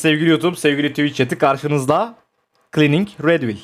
Sevgili YouTube, sevgili Twitch chat'i karşınızda Cleaning Redville.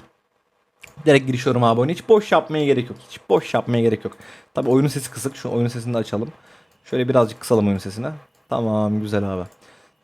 Direkt girişiyorum abi oyuna. Hiç boş yapmaya gerek yok. Hiç boş yapmaya gerek yok. Tabi oyunun sesi kısık. Şu oyunun sesini de açalım. Şöyle birazcık kısalım oyun sesini. Tamam güzel abi.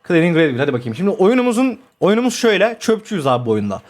Cleaning Redville hadi bakayım. Şimdi oyunumuzun oyunumuz şöyle. Çöpçüyüz abi bu oyunda.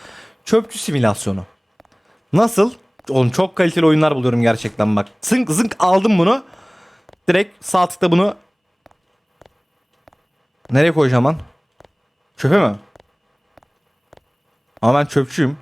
Çöpçü simülasyonu. Nasıl? Oğlum çok kaliteli oyunlar buluyorum gerçekten bak. Zınk zınk aldım bunu. Direkt sağ tıkla bunu. Nereye koyacağım lan? Çöpe mi? Ama ben çöpçüyüm.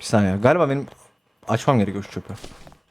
Bir saniye. Galiba benim açmam gerekiyor şu çöpü.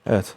Evet.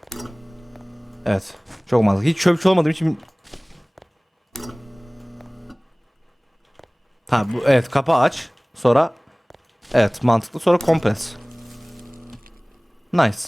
Evet. Çok mantıklı. Hiç çöpçü olmadığım için... Ha bu evet kapağı aç. Sonra evet mantıklı. Sonra kompres. Nice.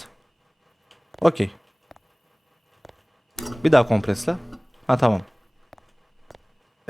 Okey. Bir daha kompresle. Ha tamam.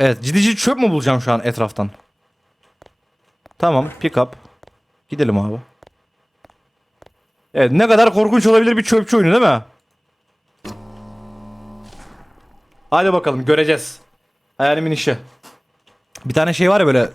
Evet ciddi ciddi çöp mü bulacağım şu an etraftan? Tamam pick up. Gidelim abi. Evet ne kadar korkunç olabilir bir çöpçü oyunu değil mi? Hadi bakalım göreceğiz. Hayalimin işi. Bir tane şey var ya böyle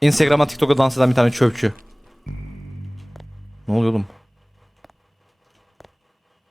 Instagram'a TikTok'a dans eden bir tane çöpçü. Ne oluyor oğlum?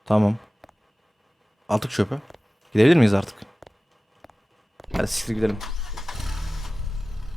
Tamam. Altık çöpü. Gidebilir miyiz artık? Hadi siktir gidelim.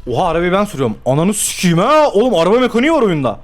Oha arabayı ben sürüyorum. Ananı sikeyim ha. Oğlum araba mekaniği var oyunda.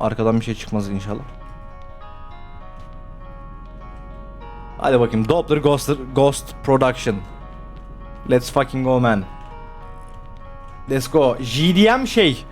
Arkadan bir şey çıkmaz inşallah. Hadi bakayım. Doppler Ghost, Ghost Production. Let's fucking go man. Let's go. GDM şey.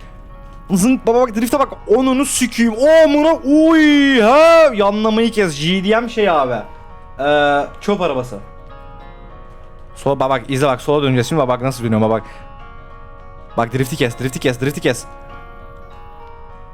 Zınk baba bak drift'e bak. Onunu sikeyim. O amına. Uy ha. Yanlamayı kes. GDM şey abi. Ee, çöp arabası. Sola bak bak izle bak sola döneceğiz şimdi bak, nasıl dönüyorum bak. Bak drifti kes drifti kes drifti kes.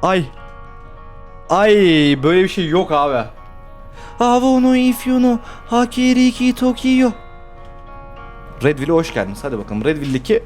Ay. Ay böyle bir şey yok abi. Avono ifyono hakiriki Tokyo. Redville'e hoş geldiniz. Hadi bakalım Redville'deki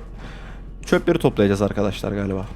çöpleri toplayacağız arkadaşlar galiba.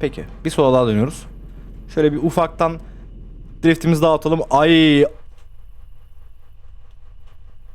Peki bir sola daha dönüyoruz. Şöyle bir ufaktan driftimizi dağıtalım. Ay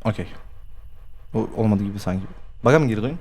Okey. O olmadı gibi sanki. Baga mı girdi oyun?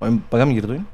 oyun baga mı girdi oyun?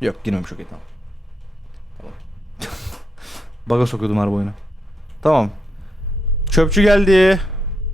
Yok girmemiş okey tamam. Tamam. baga sokuyordum harbi oyunu. Tamam. Çöpçü geldi.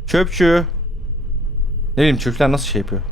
Çöpçü. Ne bileyim çöpçüler nasıl şey yapıyor?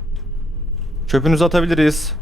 Çöpünüzü atabiliriz.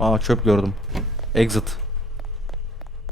Aa çöp gördüm. Exit.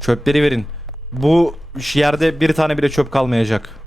Çöpleri verin. Bu yerde bir tane bile çöp kalmayacak.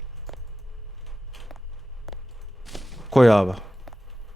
Koy abi.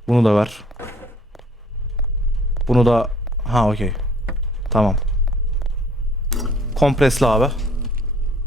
Bunu da ver. Bunu da ha okey. Tamam. Kompresli abi.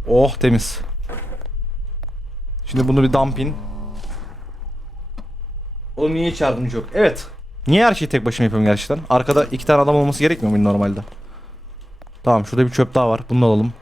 Oh temiz. Şimdi bunu bir dumpin. Oğlum niye yardımcı yok? Evet. Niye her şeyi tek başıma yapıyorum gerçekten? Arkada iki tane adam olması gerekmiyor mu normalde? Tamam şurada bir çöp daha var. Bunu da alalım.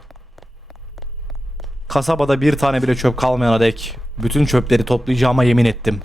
Kasabada bir tane bile çöp kalmayana dek bütün çöpleri toplayacağıma yemin ettim.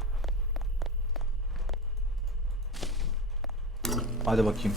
Hadi bakayım.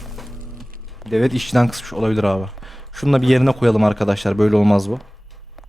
Devlet işçiden kısmış olabilir abi. Şunu da bir yerine koyalım arkadaşlar. Böyle olmaz bu.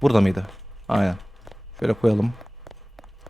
Burada mıydı? Aynen. Şöyle koyalım.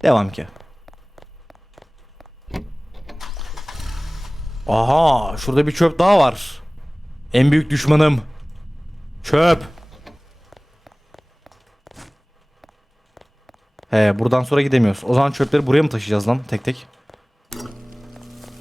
Devam ki. Aha, şurada bir çöp daha var. En büyük düşmanım. Çöp. He, buradan sonra gidemiyoruz. O zaman çöpleri buraya mı taşıyacağız lan tek tek?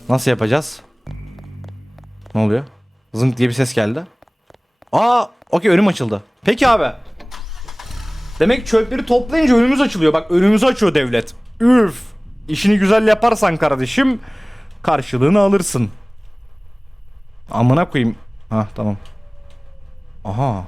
Nasıl yapacağız? Ne oluyor? Zınk diye bir ses geldi. Aa, okey önüm açıldı. Peki abi. Demek çöpleri toplayınca önümüz açılıyor. Bak önümüzü açıyor devlet. Üf. İşini güzel yaparsan kardeşim karşılığını alırsın. Amına koyayım. Ha tamam. Aha.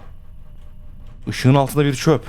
Işığın altında bir çöp.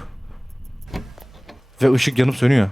Ve ışık yanıp sönüyor.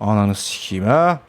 Ananı sikeyim ha.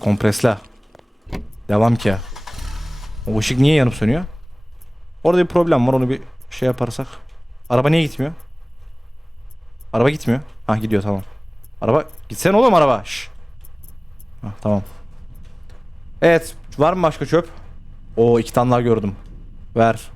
Kompresle. Devam ki. O ışık niye yanıp sönüyor? Orada bir problem var onu bir şey yaparsak. Araba niye gitmiyor? Araba gitmiyor. Ha gidiyor tamam. Araba gitsen oğlum araba. Şş. Ha, tamam. Evet var mı başka çöp? O iki tane daha gördüm. Ver.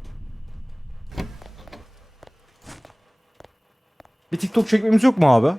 Bir TikTok çekmemiz yok mu abi?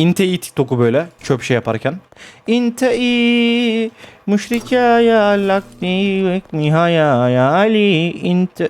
İnte'yi TikTok'u böyle çöp şey yaparken. İnte'yi müşrikaya lakni vekni hayali inte...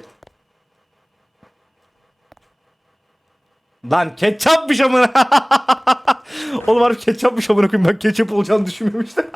Lan ketçapmış amına. Oğlum harbi ketçapmış amına koyayım ben ketçap olacağını düşünmemiştim.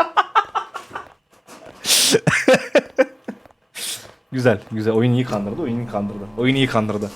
güzel güzel oyun iyi kandırdı oyun iyi kandırdı. Oyun iyi kandırdı.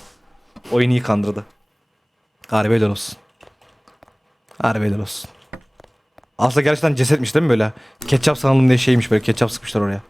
Oyun iyi kandırdı. Harbi olsun. Harbi helal olsun. Aslında gerçekten cesetmiş değil mi böyle? Ketçap sanalım diye şeymiş böyle ketçap sıkmışlar oraya.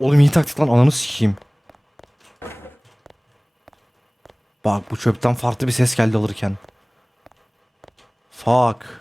Oğlum iyi taktik lan ananı sikeyim. Bak bu çöpten farklı bir ses geldi alırken. Fuck.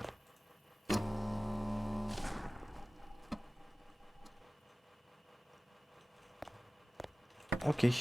Okey.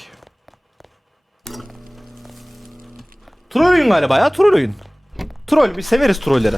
Troll oyun galiba ya troll oyun. Troll bir severiz trolleri.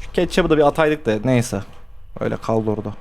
Şu ketçabı da bir ataydık da neyse. Öyle kaldı orada.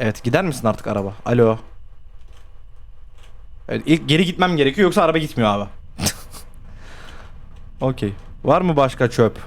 Evet gider misin artık araba? Alo. Evet, ilk geri gitmem gerekiyor yoksa araba gitmiyor abi. Okey. Var mı başka çöp?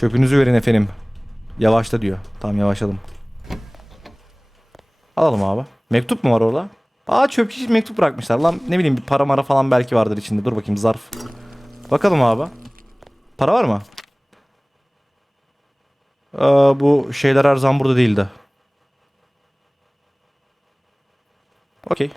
Çöpünüzü verin efendim. Yavaşla diyor. Tamam yavaşladım. Alalım abi. Mektup mu var orada? Aa çöpçü mektup bırakmışlar. Lan ne bileyim bir para mara falan belki vardır içinde. Dur bakayım zarf. Bakalım abi. Para var mı? Ee, bu şeyler her zaman burada değildi. Okey.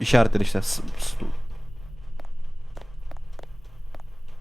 İşaretler işte.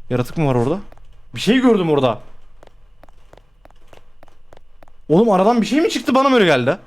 Yaratık mı var orada? Bir şey gördüm orada. Oğlum aradan bir şey mi çıktı bana mı öyle geldi?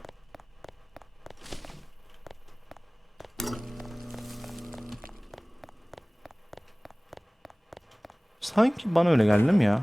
Sanki bana öyle geldi mi ya?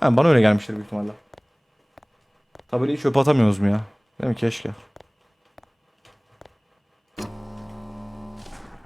Ha, bana öyle gelmiştir büyük ihtimalle. Tabelayı çöpe atamıyoruz mu ya? Değil mi keşke.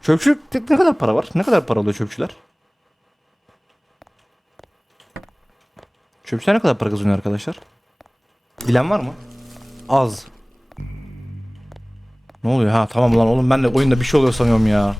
Çöpçü ne kadar para var? Ne kadar para alıyor çöpçüler? Çöpçüler ne kadar para kazanıyor arkadaşlar? Bilen var mı? Az. Ne oluyor ha tamam lan oğlum ben de oyunda bir şey oluyor sanıyorum ya.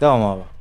Devam abi.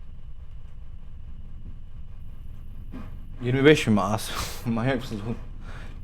25 mi az? Manyak mısınız oğlum?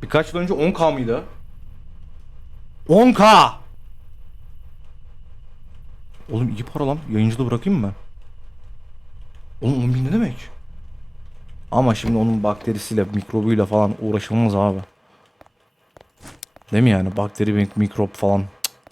Birkaç yıl önce 10k mıydı? 10k! Oğlum iyi para lan. Yayıncılığı bırakayım mı ben? Oğlum 10 bin ne demek? Ama şimdi onun bakterisiyle, mikrobuyla falan uğraşılmaz abi. Değil mi yani? Bakteri, mik- mikrop falan.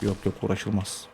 Yok yok uğraşılmaz.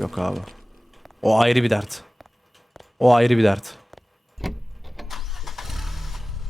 Yok abi. O ayrı bir dert. O ayrı bir dert.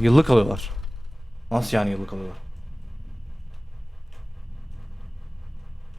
Yıllık alıyorlar. Nasıl yani yıllık alıyorlar?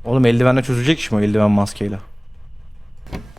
Oğlum eldivenle çözülecek iş mi o eldiven maskeyle?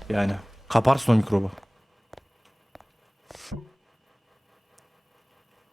Yani kaparsın o mikrobu.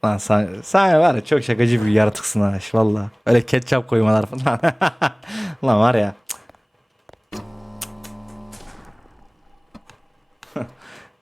Lan sen, sen var ya çok şakacı bir yaratıksın ha valla. Öyle ketçap koymalar falan. Lan var ya.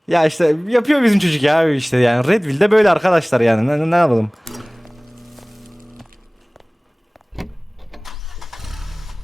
Ya işte yapıyor bizim çocuk ya işte yani Redville'de böyle arkadaşlar yani ne, ne yapalım.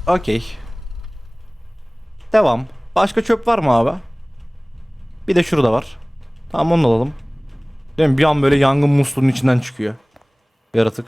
Okey. Devam. Başka çöp var mı abi? Bir de şurada var. Tamam onu alalım. Değil mi? Bir an böyle yangın musluğunun içinden çıkıyor. Yaratık.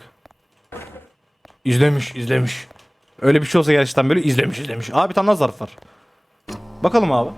İzlemiş, izlemiş. Öyle bir şey olsa gerçekten böyle izlemiş, izlemiş. Abi daha zarf var. Bakalım abi.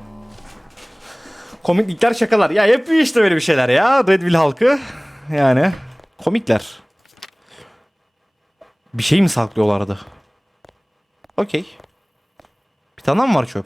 Komiklikler şakalar. Ya yapıyor işte böyle bir şeyler ya. Redville halkı. Yani komikler. Bir şey mi saklıyorlardı? Okey. Bir tane mı var çöp?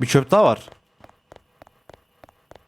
Bir çöp daha var.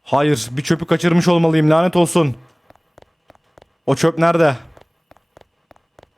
Hayır, bir çöpü kaçırmış olmalıyım. Lanet olsun. O çöp nerede?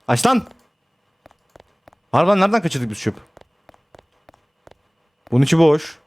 Aç lan. Harbiden nereden kaçırdık biz çöp? Bunun içi boş.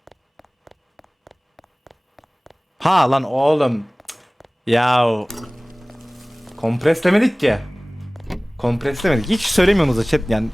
Ha lan oğlum. Ya kompreslemedik ki. Kompreslemedik. Hiç söylemiyorsunuz da chat yani.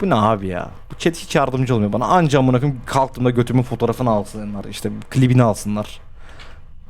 Bu ne abi ya? Bu chat hiç yardımcı olmuyor bana. Anca amına koyayım kalktığımda götümün fotoğrafını alsınlar. işte klibini alsınlar.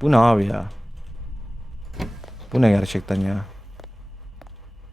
Bu ne abi ya? Bu ne gerçekten ya?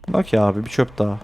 Bak ya abi bir çöp daha.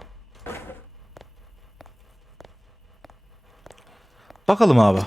Bakalım abi.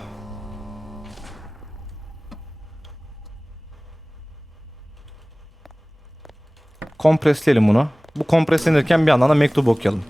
Kompresleyelim bunu. Bu kompreslenirken bir yandan da mektubu okuyalım.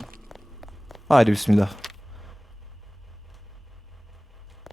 Haydi bismillah.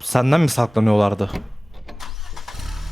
Senden mi saklanıyorlardı?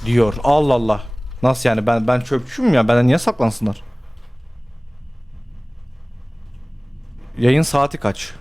Diyor. Allah Allah. Nasıl yani ben ben çöpçüyüm ya benden niye saklansınlar? Yayın saati kaç?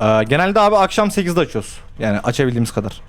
Ee, genelde abi akşam 8'de açıyoruz. Yani açabildiğimiz kadar.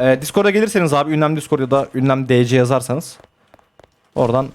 Ee, Discord'a gelirseniz abi ünlem Discord ya da ünlem DC yazarsanız oradan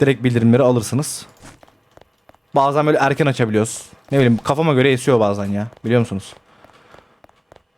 direkt bildirimleri alırsınız. Bazen böyle erken açabiliyoruz. Ne bileyim kafama göre esiyor bazen ya. Biliyor musunuz?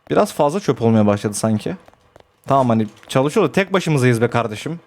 Biraz fazla çöp olmaya başladı sanki. Tamam hani çalışıyor da tek başımızayız be kardeşim.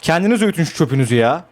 Kendiniz öğütün şu çöpünüzü ya.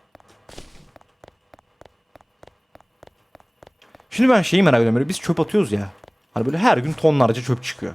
Şimdi ben şeyi merak ediyorum biz çöp atıyoruz ya. Hani böyle her gün tonlarca çöp çıkıyor.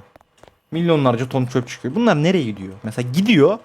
Milyonlarca ton çöp çıkıyor. Bunlar nereye gidiyor? Mesela gidiyor.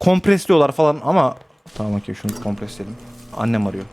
Kompresliyorlar falan ama tamam okey şunu kompresleyelim. Annem arıyor.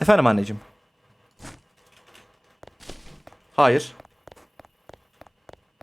Efendim anneciğim. Hayır.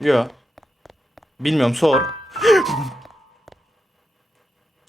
Yo. Bilmiyorum sor.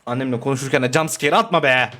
Annemle konuşurken de jumpscare atma be.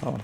Tamam.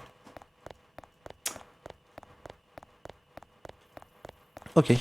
Okey.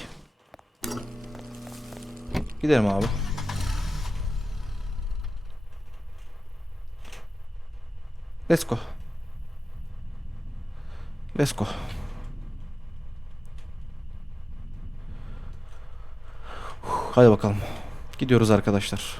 Gidelim abi. Let's go. Let's go. Hadi bakalım. Gidiyoruz arkadaşlar.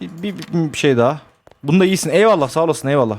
Bir, bir, bir- şey daha. Bunda iyisin. Eyvallah sağ olasın eyvallah.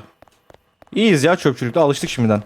İyiyiz ya çöpçülükte alıştık şimdiden.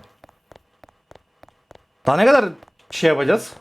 Daha ne kadar şey yapacağız?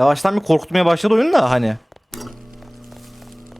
Yavaştan bir korkutmaya başladı oyun da hani.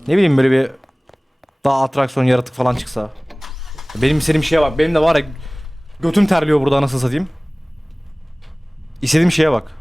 Ne bileyim böyle bir daha atraksiyon yaratık falan çıksa. Benim istediğim şeye bak. Benim de var ya götüm terliyor burada anasını satayım. İstediğim şeye bak.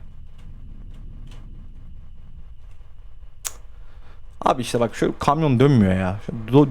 Abi işte bak şöyle kamyon dönmüyor ya.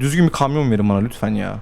Düzgün bir kamyon verin bana lütfen ya.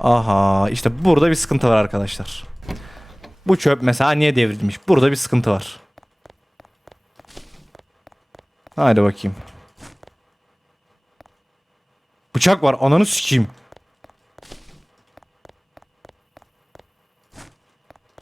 Aha işte burada bir sıkıntı var arkadaşlar. Bu çöp mesela niye devrilmiş? Burada bir sıkıntı var. Haydi bakayım. Bıçak var ananı sikeyim.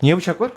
Niye bıçak var?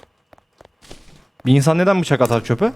Bir insan neden bıçak atar çöpe?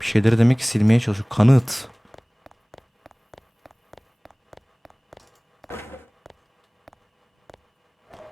Bir şeyleri demek ki silmeye çalışıyor. Kanıt.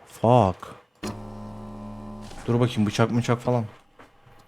Fuck. Dur bakayım bıçak bıçak falan.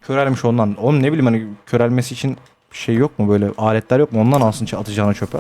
Körelmiş ondan. Oğlum ne bileyim hani körelmesi için şey yok mu böyle aletler yok mu? Ondan alsın atacağına çöpe.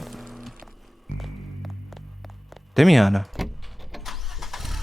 Değil mi yani?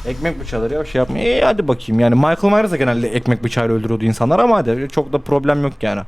Ekmek bıçağıdır ya şey yapma. İyi hadi bakayım yani Michael Myers da genelde ekmek bıçağıyla öldürüyordu insanlar ama hadi çok da problem yok yani.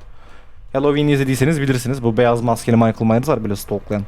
Halloween izlediyseniz bilirsiniz bu beyaz maskeli Michael Myers var böyle stalklayan.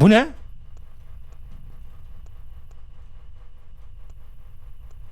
Bu ne?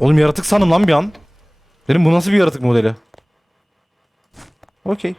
Oğlum yaratık sandım lan bir an. Dedim bu nasıl bir yaratık modeli? Okey.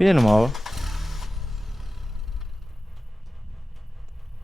Binelim abi.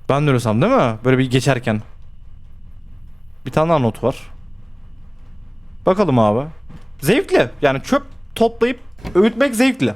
Ben de sandım değil mi? Böyle bir geçerken. Bir tane daha not var. Bakalım abi. Zevkli. Yani çöp toplayıp öğütmek zevkli.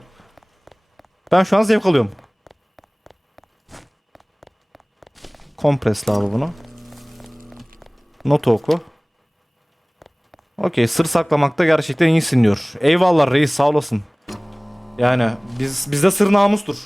Ben şu an zevk alıyorum. Kompresle abi bunu. Not oku. Okey sır saklamakta gerçekten iyisin diyor. Eyvallah reis sağ olasın. Yani biz bizde sır namustur.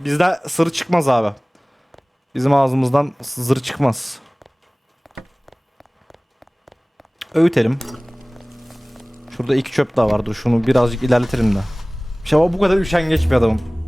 Bizde sır çıkmaz abi. Bizim ağzımızdan zır çıkmaz. Öğütelim. Şurada iki çöp daha var. Dur şunu birazcık ilerletelim de. Şey bu kadar üşengeç bir adamım.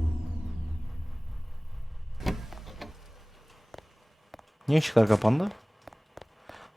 Niye ışıklar kapandı?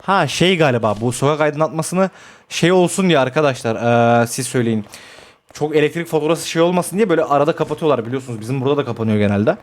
Ha şey galiba bu sokak aydınlatmasını şey olsun diye arkadaşlar eee, siz söyleyin. Çok elektrik faturası şey olmasın diye böyle arada kapatıyorlar biliyorsunuz. Bizim burada da kapanıyor genelde.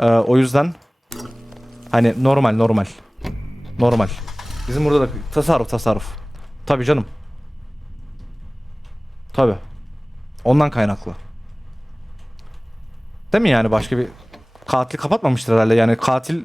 Eee, o yüzden hani normal normal. Normal. Bizim burada da tasarruf tasarruf. Tabii canım. Tabi. Ondan kaynaklı. Değil mi yani başka bir katil kapatmamıştır herhalde yani katil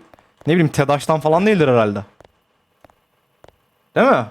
ne bileyim TEDAŞ'tan falan değildir herhalde. Değil mi?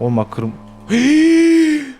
Olma kırım.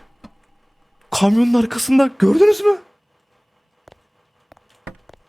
Kamyonun arkasında gördünüz mü?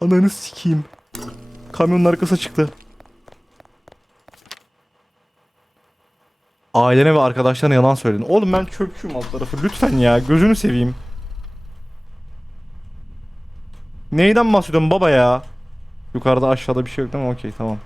Ananı sikeyim. Kamyonun arkası çıktı. Ailene ve arkadaşlarına yalan söyledin. Oğlum ben çöpçüyüm alt tarafı. Lütfen ya gözünü seveyim. Neyden bahsediyorsun baba ya? Yukarıda aşağıda bir şey yok değil mi? Okey tamam.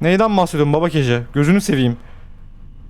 Neyden bahsediyorsun baba gece? Gözünü seveyim.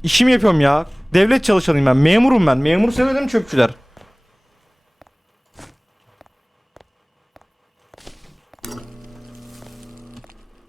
İşimi yapıyorum ya. Devlet çalışanıyım ben. Memurum ben. Memur sevmedim çöpçüler.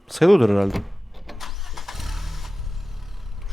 Sayılıyordur herhalde.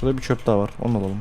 Şurada bir çöp daha var. Onu alalım.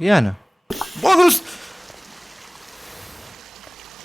Yani. Bonus!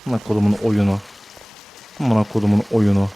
Amına kodumun oyunu. Amına kodumun oyunu.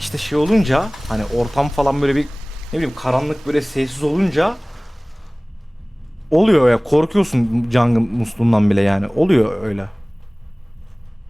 İşte şey olunca hani ortam falan böyle bir ne bileyim karanlık böyle sessiz olunca oluyor ya korkuyorsun yangın musluğundan bile yani oluyor öyle.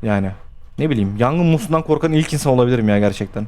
Yani ne bileyim yangın musluğundan korkan ilk insan olabilirim ya gerçekten.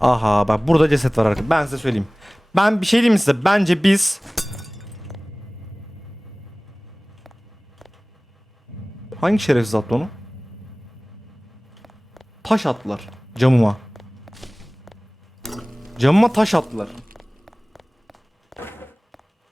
Aha bak burada ceset var arkadaşlar. Ben size söyleyeyim. Ben bir şey diyeyim size. Bence biz Hangi şerefsiz attı onu? Taş attılar camıma. Camıma taş attılar.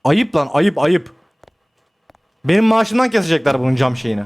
Ayıp lan ayıp ayıp. Benim maaşımdan kesecekler bunun cam şeyini.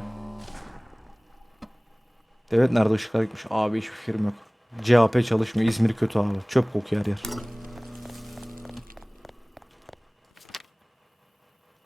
Devlet nerede ışıklar gitmiş? Abi hiçbir fikrim yok. CHP çalışmıyor. İzmir kötü abi. Çöp kokuyor her yer.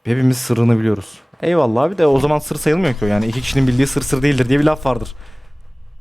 Hepimiz sırrını biliyoruz. Eyvallah abi de o zaman sır sayılmıyor ki o yani. iki kişinin bildiği sır sır değildir diye bir laf vardır.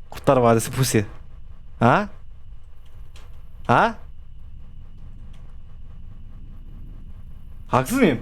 Kurtlar Vadisi pusi. Ha? Ha? Haksız mıyım?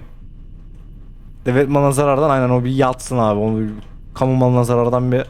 Devlet malına zarardan aynen o bir yatsın abi. Onu bir, kamu malına zarardan bir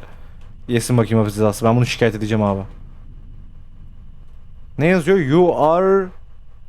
yesin bakayım cezası. Ben bunu şikayet edeceğim abi. Ne yazıyor? You are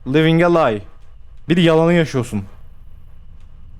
living a lie. Bir yalanı yaşıyorsun.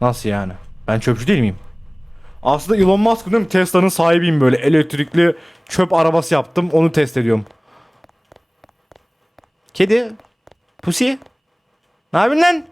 Nasıl yani? Ben çöpçü değil miyim? Aslında Elon Musk değil mi? Tesla'nın sahibiyim böyle. Elektrikli çöp arabası yaptım. Onu test ediyorum. Kedi. Pusi. Ne yapıyorsun lan?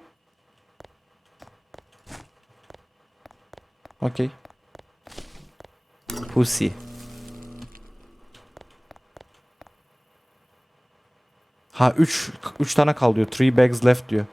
Okey. Pussy. Ha 3 3 tane kaldı diyor. 3 bags left diyor.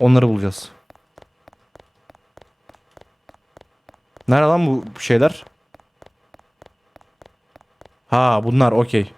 Onları bulacağız. Nerede lan bu şeyler? Ha bunlar okey.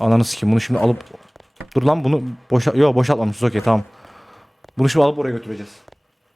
Ananı sikeyim bunu şimdi alıp Dur lan bunu boşa Yok boşaltmamışız okey tamam. Bunu şimdi alıp oraya götüreceğiz.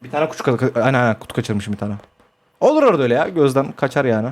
Bir tane kutu aynen aynen kutu kaçırmışım bir tane. Olur orada öyle ya gözden kaçar yani.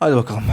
Hadi bakalım.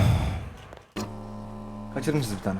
Kaçırmışız bir tane.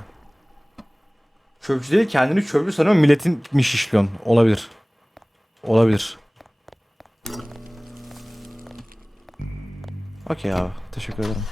Çöpçü değil kendini çöpçü sanıyorum milletinmiş işliyorsun. Olabilir. Olabilir. Okey abi. Teşekkür ederim.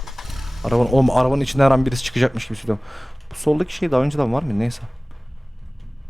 Arabanın, oğlum arabanın içinde her an birisi çıkacakmış gibi hissediyorum. Bu soldaki şey daha önceden var mı? Neyse.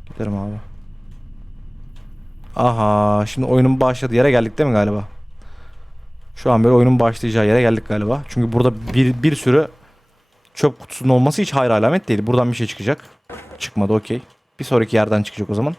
Giderim abi. Aha şimdi oyunun başladığı yere geldik değil mi galiba? Şu an böyle oyunun başlayacağı yere geldik galiba. Çünkü burada bir, bir sürü çöp kutusunun olması hiç hayır alamet değil. Buradan bir şey çıkacak. Çıkmadı okey. Bir sonraki yerden çıkacak o zaman.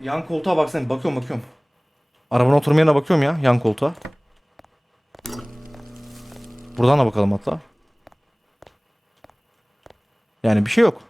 Yan koltuğa baksana bakıyorum bakıyorum. Arabanın oturma yerine bakıyorum ya yan koltuğa. Buradan da bakalım hatta. Yani bir şey yok.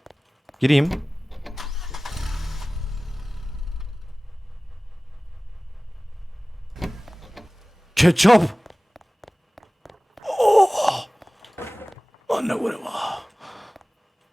Gireyim. Ketçap.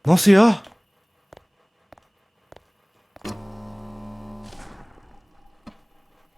Nasıl ya?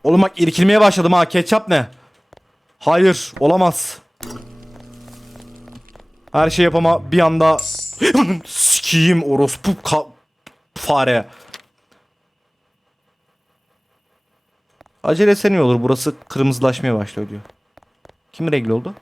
Oğlum bak irkilmeye başladım ha. Ketçap ne? Hayır, olamaz. Her şey yapama bir anda sikiyim orospu fare. Acele etsen iyi olur. Burası kırmızılaşmaya başlıyor diyor. Kim regl oldu?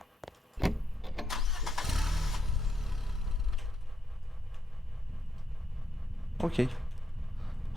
Okey.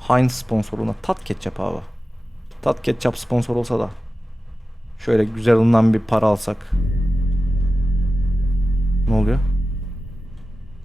Heinz sponsoruna tat ketçap abi. Tat ketçap sponsor olsa da. Şöyle güzel ondan bir para alsak. Ne oluyor?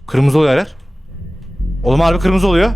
Kırmızı oluyor her. Oğlum harbi kırmızı oluyor.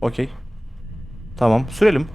Okey. Tamam sürelim.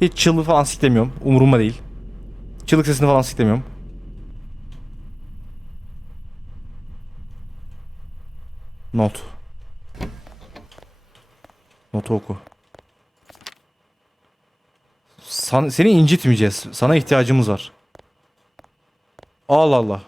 Hiç çığlığı falan siklemiyorum. Umurumda değil. Çığlık sesini falan siklemiyorum. Not. Notu oku. San, seni incitmeyeceğiz. Sana ihtiyacımız var. Allah Allah.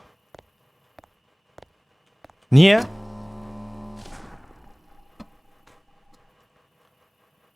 Niye?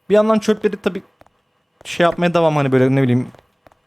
Bir yandan çöpleri tabii şey yapmaya devam hani böyle ne bileyim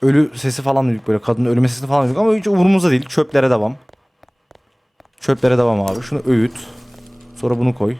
ölü sesi falan duyduk böyle kadının ölüm sesini falan duyduk ama hiç umurumuzda değil. Çöplere devam. Çöplere devam abi. Şunu öğüt. Sonra bunu koy.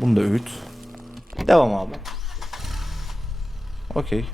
Bunu da öğüt. Devam abi. Okey.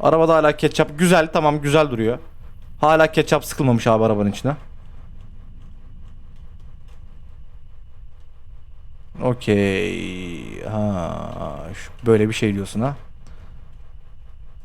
Arabada hala ketçap güzel tamam güzel duruyor. Hala ketçap sıkılmamış abi arabanın içine. Okey. Ha, böyle bir şey diyorsun ha.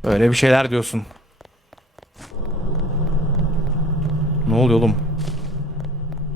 Böyle bir şeyler diyorsun. Ne oluyor oğlum?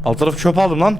Alt tarafı çöp aldım lan.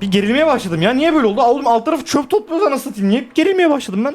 Bir gerilmeye başladım ya. Niye böyle oldu? Oğlum alt tarafı çöp topluyoruz anasını satayım. Niye gerilmeye başladım ben?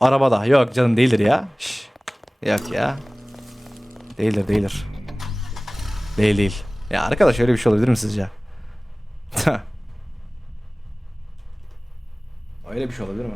Arabada. Yok canım değildir ya. Şş. Yok ya. Değildir değildir. Değil değil. Ya arkadaş öyle bir şey olabilir mi sizce? öyle bir şey olabilir mi?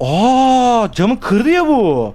Aa, camı kırdı ya bu.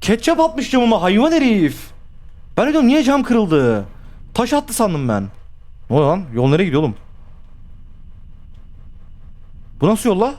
Ketçap atmış camıma hayvan herif. Ben diyorum niye cam kırıldı? Taş attı sandım ben. Ne oluyor lan? Yol nereye gidiyor oğlum? Bu nasıl yol la?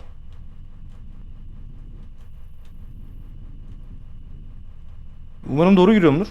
Umarım doğru yürüyorumdur.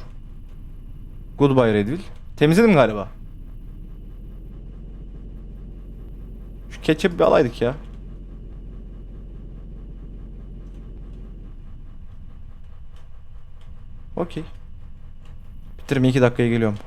Goodbye Redville. Temizledim galiba. Şu ketçapı bir alaydık ya. Okey. Bitirme iki dakikaya geliyorum.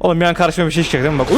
Oğlum bir karşıma bir şey çıkacak değil mi? Bak.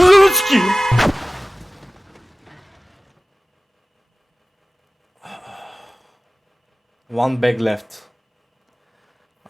One bag left.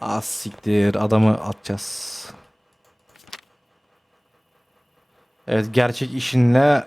Ah siktir adamı atacağız. Evet gerçek işinle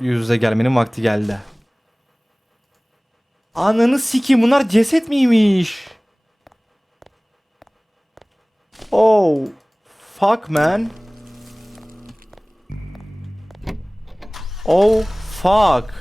yüz yüze gelmenin vakti geldi. Ananı sikeyim bunlar ceset miymiş? Oh fuck man. Oh fuck.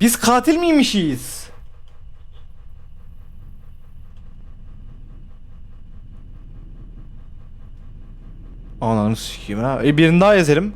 Biz katil miymişiz? Ananı sikeyim ha. E birini daha ezerim.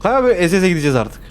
Kanka böyle eze eze gideceğiz artık.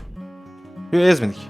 Yok ezmedik.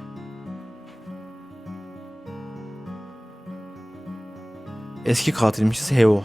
Eski katilmişiz Hevo.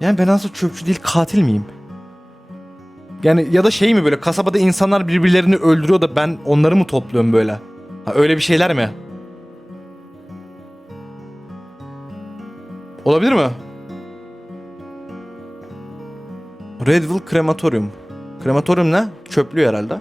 Yani ben aslında çöpçü değil katil miyim? Yani ya da şey mi böyle kasabada insanlar birbirlerini öldürüyor da ben onları mı topluyorum böyle? Ha, öyle bir şeyler mi? Olabilir mi? Redville krematoryum. Krematoryum ne? Çöplüyor herhalde.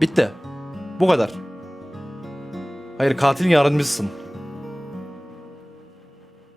Bitti. Bu kadar. Hayır katilin yardımcısın.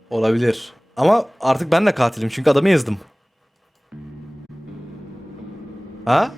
Olabilir. Ama artık ben de katilim çünkü adamı ezdim. Ha?